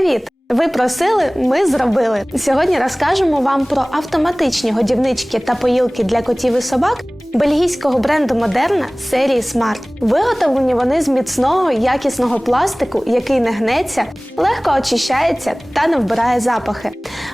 Привіт! Ви просили, ми зробили. Сьогодні розкажемо вам про автоматичні годівнички та поїлки для котів і собак бельгійського бренду Модерна серії Smart. Виготовлені вони з міцного якісного пластику, який не гнеться, легко очищається та не вбирає запахи.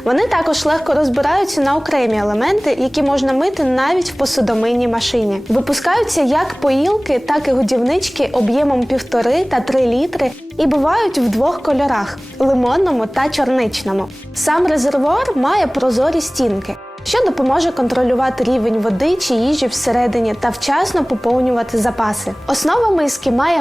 Вони також легко розбираються на окремі елементи, які можна мити навіть в посудомийній машині. Випускаються як поїлки, так і годівнички об'ємом 1,5 та 3 літри і бувають в двох кольорах лимонному та чорничному. Сам резервуар має прозорі стінки. Що допоможе контролювати рівень води чи їжі всередині та вчасно поповнювати запаси. Основа миски має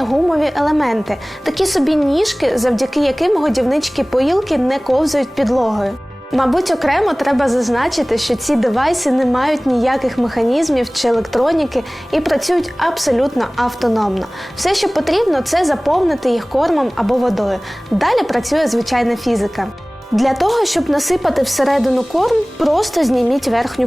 гумові елементи, такі собі ніжки, завдяки яким годівнички поїлки не ковзають підлогою. Мабуть, окремо треба зазначити, що ці девайси не мають ніяких механізмів чи електроніки і працюють абсолютно автономно. Все, що потрібно, це заповнити їх кормом або водою. Далі працює звичайна фізика. Для того, щоб насипати всередину корм, просто зніміть верхню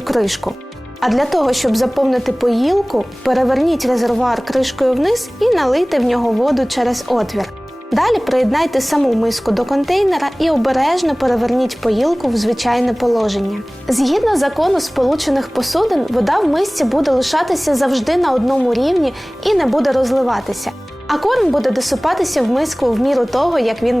кришку. А для того, щоб заповнити поїлку, переверніть резервуар кришкою вниз і налийте в нього воду через отвір. Далі приєднайте саму миску до контейнера і обережно переверніть поїлку в звичайне положення. Згідно закону сполучених посудин, вода в мисці буде лишатися завжди на одному рівні і не буде розливатися. А корм буде досипатися в миску в міру того, як він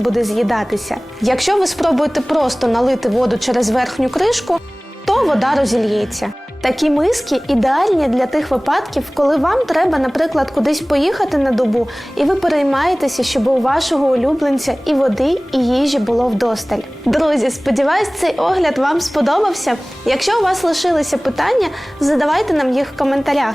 буде з'їдатися. Якщо ви спробуєте просто налити воду через верхню кришку, то вода розільється. Такі миски ідеальні для тих випадків, коли вам треба, наприклад, кудись поїхати на добу, і ви переймаєтеся, щоб у вашого улюбленця і води, і їжі було вдосталь. Друзі, сподіваюсь, цей огляд вам сподобався. Якщо у вас лишилися питання, задавайте нам їх в коментарях.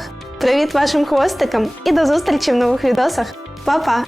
Привіт вашим хвостикам і до зустрічі в нових відосах. Па-па!